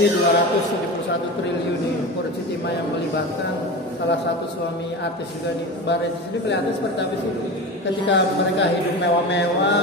korupsi 271 triliun nih korupsi timah yang melibatkan salah satu suami artis juga nih Bare. Di sini kelihatan seperti apa sih? Ketika mereka hidup mewah-mewah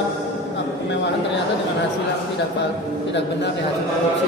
kemewahan ternyata dengan hasil yang tidak tidak benar ya hasil korupsi?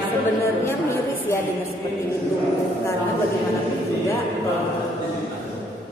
Sebenarnya miris ya dengan seperti itu. Karena bagaimanapun juga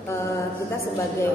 uh, kita sebagai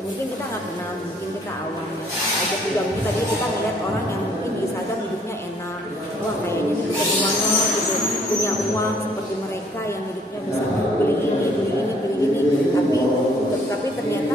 mungkin kita nggak kenal mungkin kita awam aja juga mungkin tadi kita ngeliat orang yang mungkin di Instagram hidupnya enak wah kayaknya itu banget gitu punya uang seperti mereka yang hidupnya bisa beli ini beli ini beli ini. Tapi tapi ternyata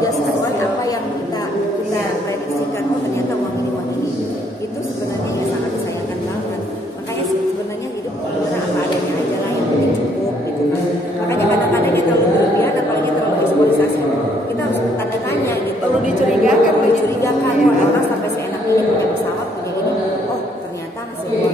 tidak apa yang kita kita prediksikan oh ternyata uang ini uang ini itu sebenarnya ya sangat disayangkan banget makanya sebenarnya hidup benar apa adanya aja lah yang penting cukup gitu kan makanya kadang-kadang kita terlalu berlebihan apalagi terlalu eksploitasi kita harus tanda tanya gitu perlu dicurigakan perlu dicurigakan kok orang sampai seenak ini punya pesawat punya ini oh ternyata semua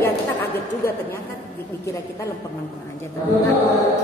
ya kita kaget juga ternyata dikira kita lempeng-lempeng aja ternyata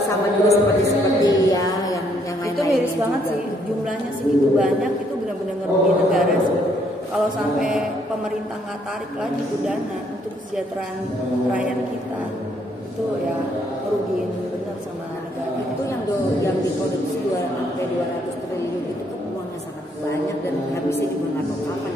sama juga seperti seperti ya yang yang lain itu miris banget juga. sih jumlahnya segitu banyak itu benar-benar ngerugi negara sih kalau sampai pemerintah nggak tarik lagi itu dana untuk kesejahteraan rakyat kita itu ya merugiin benar sama negara itu yang do, yang dikorupsi dua sampai dua ratus triliun itu banyak dan habisnya juga nggak tahu kapan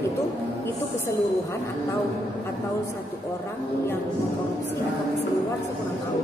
itu itu keseluruhan atau atau satu orang yang mengkorupsi atau keseluruhan saya kurang tahu.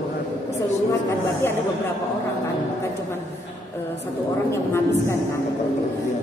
Keseluruhan kan berarti ada beberapa orang kan bukan cuma uh, satu orang yang menghabiskan kan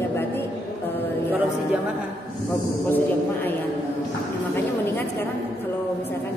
ya berarti uh, ya, korupsi jamaah korupsi jamaah ya nah, makanya mendingan sekarang kalau misalkan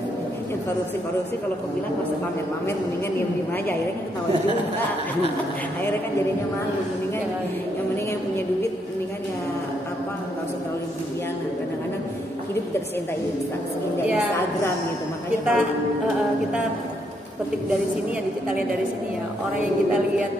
yang korupsi korupsi kalau kau bilang masa pamer pamer mendingan diam diam aja. Akhirnya kan ketawa juga. Akhirnya kan jadinya malu. Mendingan yang mendingan yang punya duit mendingan ya apa nggak usah terlalu berlebihan kadang-kadang hidup tidak seindah seindah ya, Instagram gitu makanya kita uh, kita petik dari sini ya kita lihat dari sini ya. Orang yang kita lihat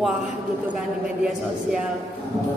wah gitu kan di media sosial.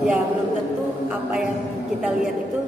Ya belum tentu apa yang kita lihat itu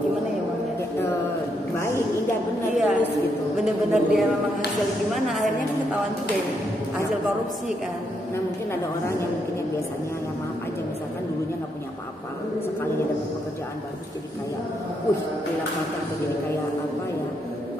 gimana ya? Uh, baik indah benar iya, terus gitu. bener-bener dia memang hasil gimana akhirnya kan ketahuan juga ini hasil korupsi kan. Nah mungkin ada orang yang mungkin yang biasanya ya maaf aja misalkan dulunya nggak punya apa-apa sekalinya dapat pekerjaan bagus jadi kayak wih bilang mata atau jadi kayak apa ya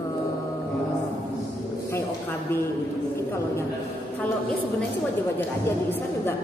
uh, kayak OKB gitu. Mungkin kalau yang kalau ya sebenarnya sih wajar-wajar aja di Islam juga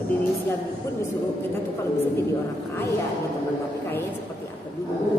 di Islam pun disuruh kita tuh kalau bisa jadi orang kaya gitu kan. Tapi kayaknya seperti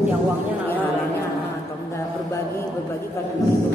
yang uangnya nggak ya, uangnya atau enggak berbagi berbagi karena itu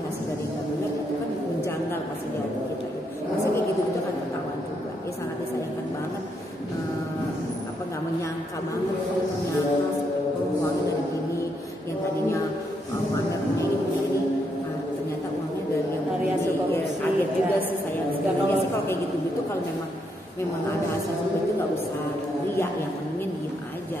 dari hasil korupsi ya. juga sih saya sebenarnya sih kalau kayak gitu gitu kalau memang memang ada hasil seperti itu nggak usah riak ya mendingin diem aja.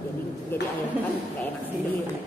Jadi jadi akhirnya kan kayak enak sendiri ya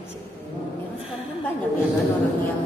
sekarang kan banyak ya kan orang yang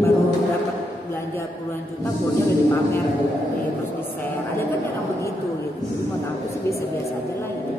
baru dapat belanja puluhan juta pulnya udah dipamer. Ya, terus di share. Ada kan yang begitu gitu. Mau aku sih biasa biasa aja lah gitu.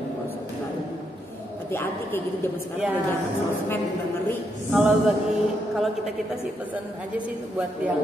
Hati-hati kayak gitu zaman sekarang ya. jangan sosmed ngeri kalau bagi kalau kita kita sih pesan aja sih buat yang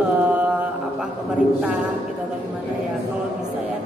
uh, apa pemerintah gitu atau gimana ya. Kalau bisa ya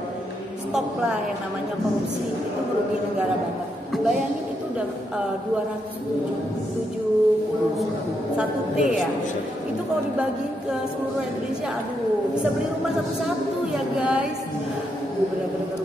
stop lah yang namanya korupsi. Itu merugi negara banget. Bayangin itu udah uh, 271 T ya. Itu kalau dibagi ke seluruh Indonesia aduh bisa beli rumah satu-satu ya guys.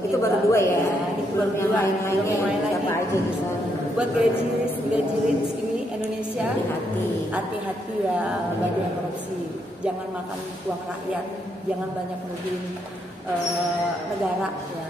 Itu baru dua ya? Itu baru yang lain-lainnya. Apa aja bisa buat gaji gaji rich Indonesia hati-hati. hati-hati ya bagi yang korupsi. Jangan makan uang rakyat jangan banyak merugiin uh, negara ya.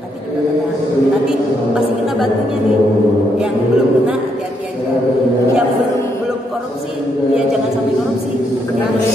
Nanti juga kena. Nanti pasti kena batunya nih. Yang belum kena hati-hati aja. Yang belum belum korupsi ya jangan sampai korupsi. Ya, ya,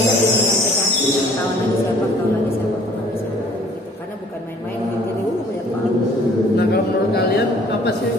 tahun lagi siapa tahun lagi siapa Nah kalau menurut kalian apa sih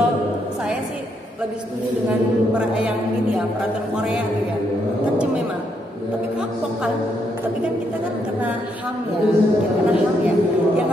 kalau saya sih lebih setuju dengan yang ini ya peraturan Korea tuh ya. Kecil memang tapi kapok kan. Tapi kan kita kan kena ham ya kena ham ya. Yang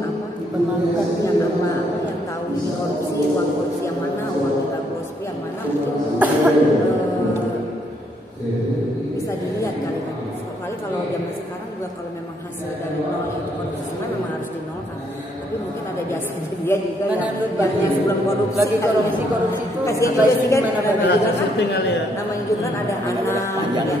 juga kalau memang hasil dari nol itu korupsi semua memang harus dinolkan tapi mungkin ada jasa dia juga Mana yang menurut banyak sebelum korupsi bagi korupsi korupsi itu kasihan juga sih kan? namanya juga kan ya. namanya juga kan ada anak ya kan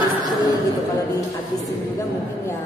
istri gitu. Kalau dihabisin juga mungkin ya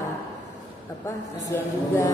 apa kasihan juga.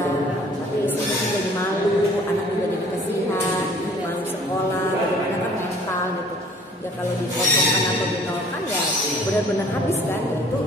Tapi istri mungkin jadi malu anak juga jadi kasihan malu sekolah bagaimana kan mental gitu. Ya kalau dipotongkan atau dinolkan ya benar-benar habis kan itu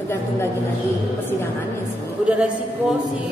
tergantung lagi nanti persidangannya sih. Udah resiko sih.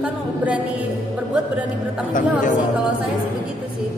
Kan berani berbuat berani bertanggung jawab sih. Kalau saya sih begitu sih.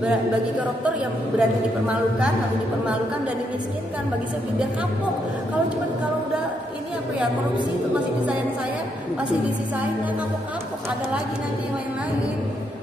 Bagi koruptor yang berani dipermalukan atau dipermalukan dan dimiskinkan. Bagi saya biar kapok. Kalau cuma kalau udah ini apa ya korupsi itu masih disayang saya masih disisain ya kapok kapok ada lagi nanti yang lain lain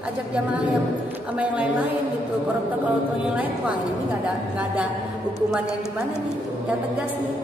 ajak jamaah yang sama yang lain lain gitu. Koruptor koruptor yang lain wah ini nggak ada nggak ada hukuman yang gimana nih? Yang tegas nih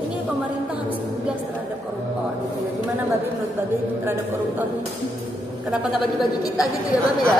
ini pemerintah harus tegas terhadap koruptor gitu ya. Gimana Babi menurut Babi terhadap koruptor nih? Kenapa nggak bagi-bagi kita gitu ya Babi ya?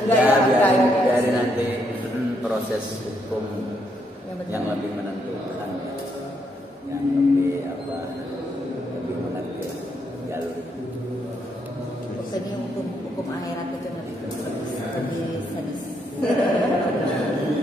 Enggak ya, Ya, biarin, ya. biarin nanti mm, proses hukum Yang betul. yang lebih menentukan yang lebih apa lebih mengerti jalur ini hukum hukum akhirat itu lebih lebih sadis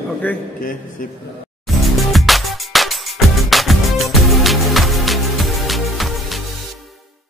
Oke, oke, sip.